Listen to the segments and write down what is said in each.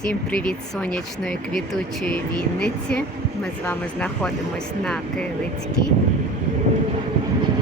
Всім привіт сонячної квітучої Вінниці. Ми з вами знаходимось на Килицькій,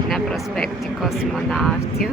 на проспекті Космонавтів,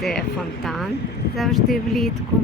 де фонтан завжди влітку.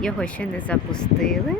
Його ще не запустили,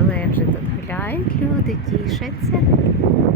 але вже тут гуляють люди, тішаться,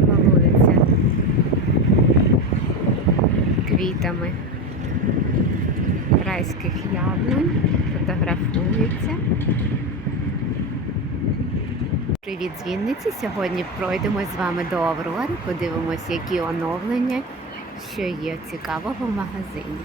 малуються квітами райських яблунь, фотографуються. Привіт з! Сьогодні пройдемо з вами до Аврори, подивимось, які оновлення, що є цікавого в магазині.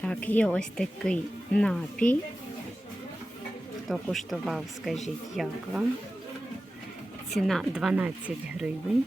Так, є ось такий напій. Хто куштував, скажіть, як вам? Ціна 12 гривень.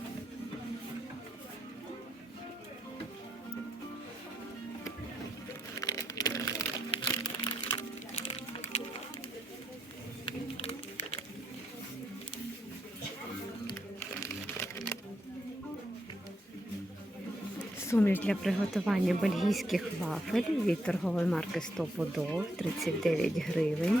Суміш для приготування бельгійських вафель від торгової марки 100 пудов 39 гривень.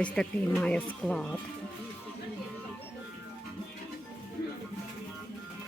Ось такий має склад.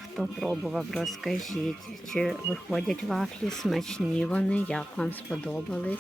Хто пробував, розкажіть, чи виходять вафлі, смачні вони, як вам сподобались.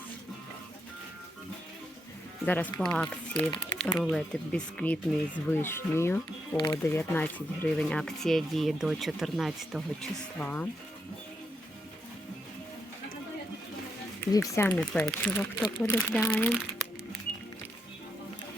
Зараз по акції рулетик бісквітний з вишнею по 19 гривень. Акція діє до 14 числа. Вівсяне печиво, хто полюбляє.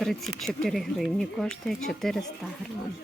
34 гривні коштує 400 грам.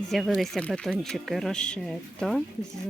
З'явилися батончики рошетто з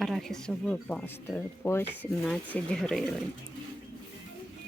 арахісовою пастою по 17 гривень.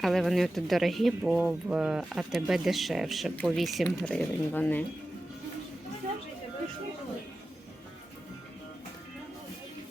Але вони тут дорогі, бо в АТБ дешевше, по 8 гривень вони.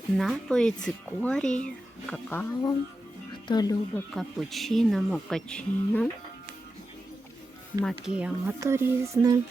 Напої, цикорій, какао, хто любить капучино, мокачино, макіато різне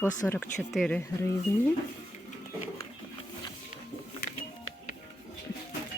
по 44 гривні.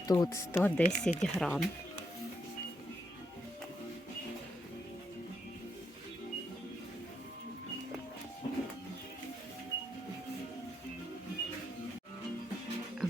Тут 110 грам.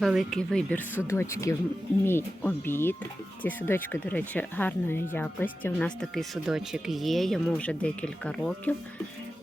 Великий вибір судочків мій обід. Ці судочки, до речі, гарної якості. У нас такий судочок є, йому вже декілька років.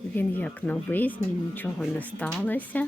Він як новий, з ним нічого не сталося.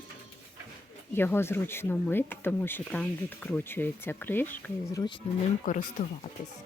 Його зручно мити, тому що там відкручується кришка і зручно ним користуватись.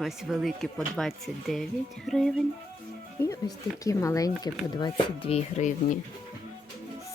Ось великі по 29 гривень. І ось такі маленькі по 22 гривні.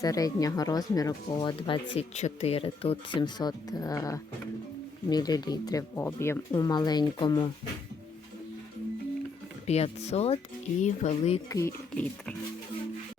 Середнього розміру по 24. Тут 700 мл об'єм у маленькому 500 і великий літр.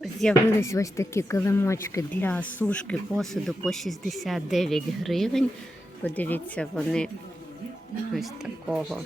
З'явились ось такі килимочки для сушки посуду по 69 гривень. Подивіться, вони ось такого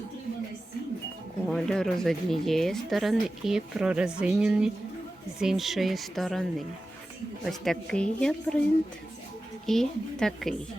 кольору з однієї сторони і прорезинені з іншої сторони. Ось такий є принт і такий.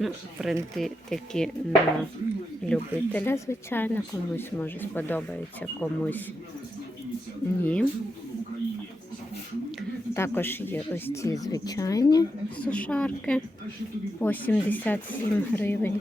Ну, Принти такі на любителя, звичайно, комусь може сподобається, комусь ні. Також є ось ці звичайні сушарки по 77 гривень.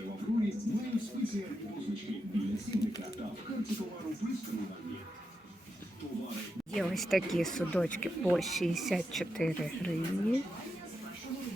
Є ось такі судочки по 64 гривні.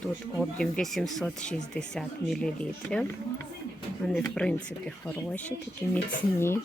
Тут об'єм 860 мл. Вони, в принципі, хороші, такі міцні.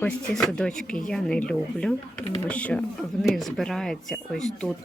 Ось ці судочки я не люблю, тому що в них збирається ось тут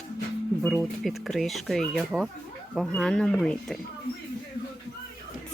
бруд під кришкою, його погано мити.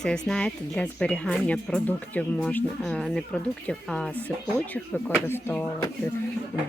Це знаєте, для зберігання продуктів можна е, не продуктів, а сипучих використовувати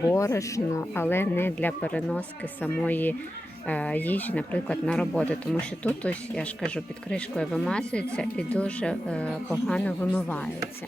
борошно, але не для переноски самої е, їжі, наприклад, на роботу. Тому що тут ось я ж кажу, під кришкою вимазується і дуже е, погано вимивається.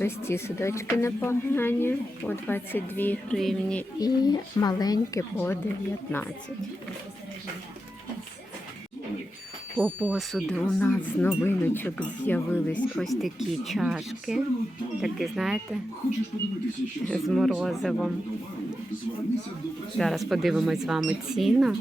Ось ці судочки непогані по 22 гривні і маленькі по 19. По посуду у нас новиночок з'явились ось такі чашки. Такі, знаєте, з морозивом. Зараз подивимось з вами ціну.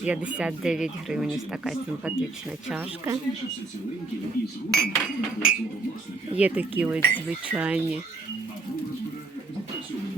59 гривень ось така симпатична чашка. Є такі ось звичайні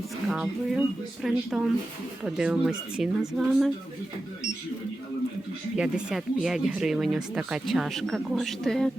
з кавою принтом. Подивимось ціну з вами. 55 гривень ось така чашка коштує.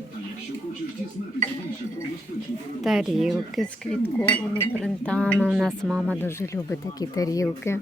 Тарілки з квітковими принтами. У нас мама дуже любить такі тарілки.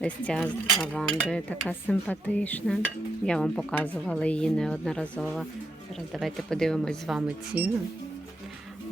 Ось ця з лавандою така симпатична. Я вам показувала її неодноразово. Зараз давайте подивимось з вами ціну.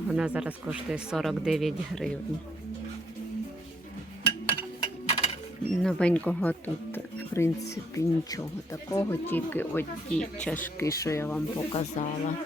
Вона зараз коштує 49 гривень. Новенького тут, в принципі, нічого такого, тільки оті чашки, що я вам показала.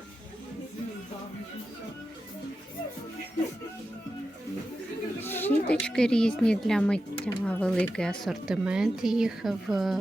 Щіточки різні для миття, великий асортимент їх в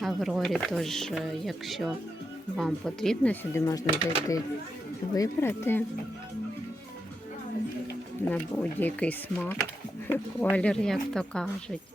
Аврорі. Тож, якщо вам потрібно, сюди можна зайти вибрати на будь-який смак, колір, як то кажуть.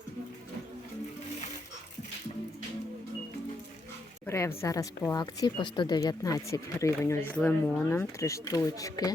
Брев зараз по акції по 119 гривень з лимоном, три штучки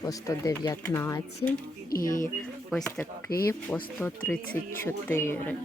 по 119 і ось такий по 134.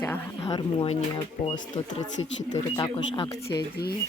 Ця гармонія по 134. Також акція діє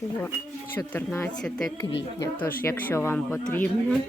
по 14 квітня. Тож, якщо вам потрібно,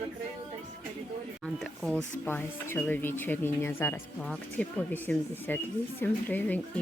All Spice чоловіча лінія зараз по акції по 88 гривень і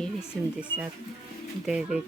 89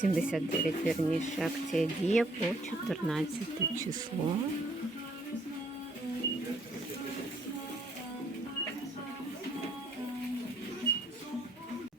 79 вірніше акція діє по 14 число.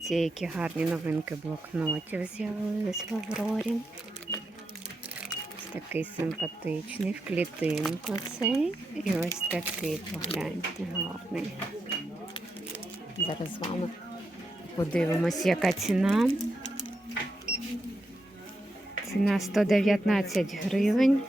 Ці які гарні новинки блокнотів з'явились в Аврорі. Ось такий симпатичний, в клітинку цей. І ось такий, погляньте, гарний. Зараз з вами подивимось, яка ціна. Ціна 119 гривень.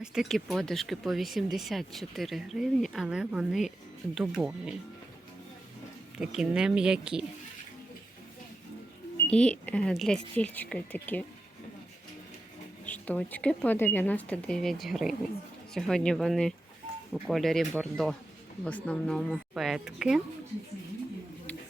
Ось такі подушки по 84 гривні, але вони дубові. Такі не м'які. І е, для стільчика такі штучки по 99 гривень. Сьогодні вони у кольорі бордо в основному. Петки.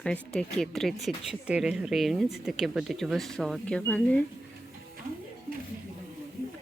Ось такі 34 гривні. Це такі будуть високі вони.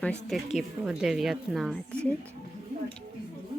Ось такі по 19.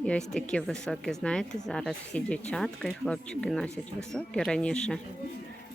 І ось такі високі, знаєте, зараз всі дівчатка і хлопчики носять високі. Раніше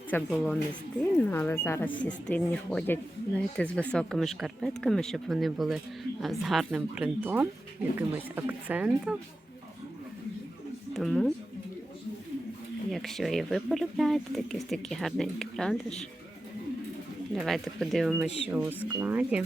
це було не стильно, але зараз всі стильні ходять, знаєте, з високими шкарпетками, щоб вони були з гарним принтом, якимось акцентом. Тому, якщо і ви полюбляєте, такі такі гарненькі, правда ж? Давайте подивимося, що у складі.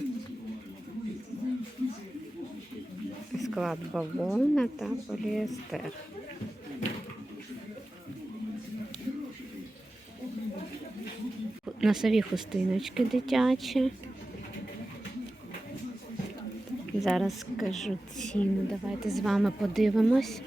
Склад бавовна та поліестер. Носові хустиночки дитячі. Зараз скажу ціну. Давайте з вами подивимось.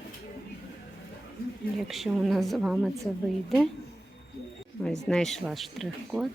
Якщо у нас з вами це вийде. Ось знайшла штрих-код.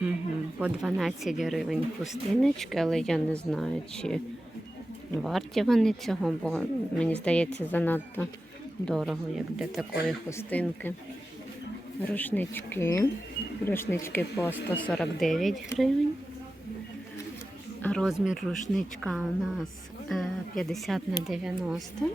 Угу. По 12 гривень хустиночки, але я не знаю, чи варті вони цього, бо мені здається занадто дорого, як для такої хустинки. Рушнички. Рушнички по 149 гривень. Розмір рушничка у нас е, 50 на 90.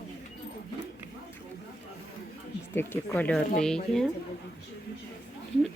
Такі кольори є.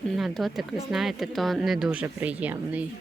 На дотик, ви знаєте, то не дуже приємний.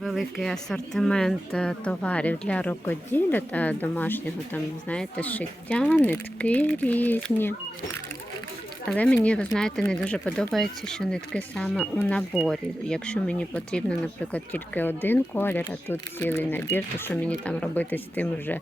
Великий асортимент е, товарів для рукоділля та домашнього, там, знаєте, шиття, нитки різні. Але мені, ви знаєте, не дуже подобається, що нитки саме у наборі. Якщо мені потрібно, наприклад, тільки один колір, а тут цілий набір, то що мені там робити з тим вже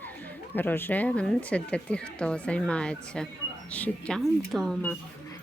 рожевим. Ну, це для тих, хто займається шиттям вдома.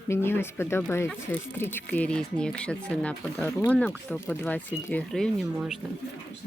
Мені ось подобаються стрічки різні. Якщо це на подарунок, то по 22 гривні можна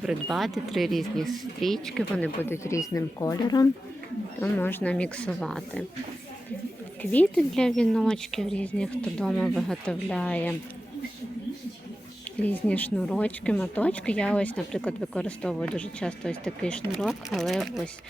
придбати три різні стрічки, вони будуть різним кольором, то можна міксувати. Квіти для віночків різні, хто вдома виготовляє. Різні шнурочки, моточки. Я ось, наприклад, використовую дуже часто ось такий шнурок, але ось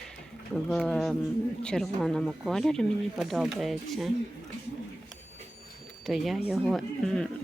в червоному кольорі мені подобається. То я його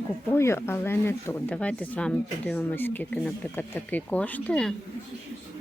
купую, але не тут. Давайте з вами подивимось, скільки, наприклад, такий коштує,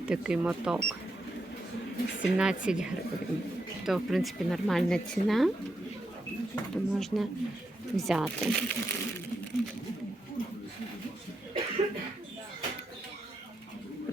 такий моток. 17 гривень. То, в принципі, нормальна ціна, то можна взяти.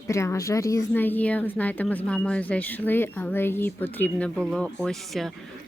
Пряжа різна є. Знаєте, ми з мамою зайшли, але їй потрібно було ось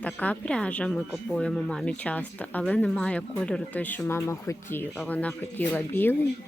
така пряжа. Ми купуємо мамі часто, але немає кольору той, що мама хотіла. Вона хотіла білий.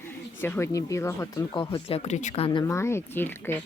Сьогодні білого тонкого для крючка немає, тільки,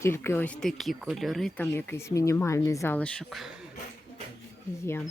тільки ось такі кольори, там якийсь мінімальний залишок є.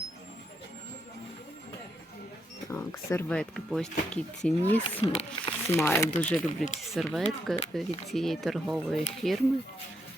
Так, серветки по ось такій ціні. См- Смайл. Дуже люблю ці серветки від цієї торгової фірми.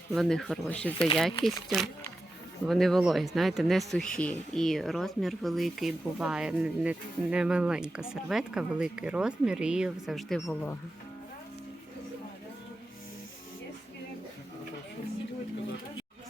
Вони хороші за якістю. Вони вологі, знаєте, не сухі. І розмір великий буває. Не, не, не маленька серветка, великий розмір і завжди волога.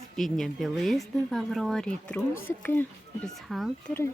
Спідня білизна в Аврорі, трусики, бюстгальтери.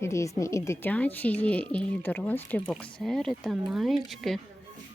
Різні і дитячі є, і дорослі, боксери та маєчки.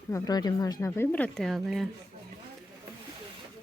В Аврорі можна вибрати, але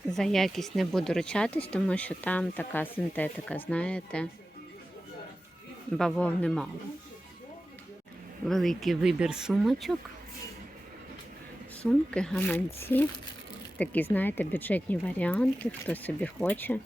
за якість не буду ручатись, тому що там така синтетика, знаєте, бавовни мало. Великий вибір сумочок, сумки, гаманці. Такі, знаєте, бюджетні варіанти, хто собі хоче.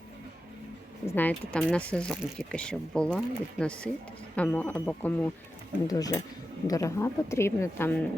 Знаєте, там на сезон тільки щоб було відносити, або, або кому дуже дорога потрібна, там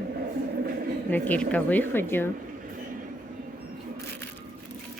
на кілька виходів.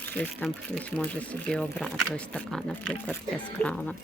Щось там хтось може собі обрати. Ось така, наприклад, яскрава.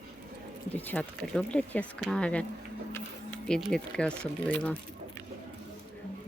Дівчатка люблять яскраві, підлітки особливо.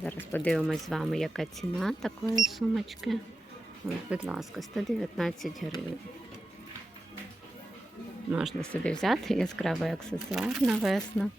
Зараз подивимось з вами, яка ціна такої сумочки. Ось, будь ласка, 119 гривень. Можна собі взяти яскравий аксесуар на весну.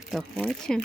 Хто хоче.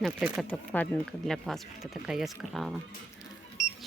Наприклад, обкладинка для паспорта така яскрава,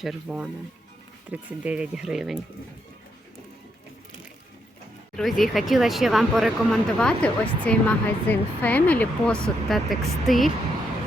червона. 39 гривень. Друзі, хотіла ще вам порекомендувати ось цей магазин Family, посуд та текстиль.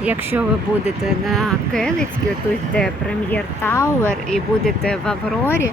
Якщо ви будете на Келицькій, тут де Прем'єр Тауер і будете в Аврорі,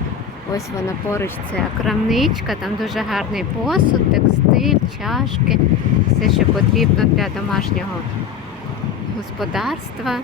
ось вона поруч це крамничка, там дуже гарний посуд, текстиль, чашки, все, що потрібно для домашнього господарства.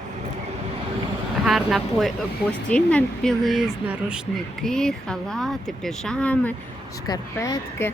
Гарна по- постільна білизна, рушники, халати, піжами, шкарпетки.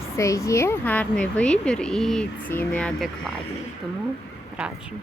Все є, гарний вибір і ціни адекватні. Тому раджу.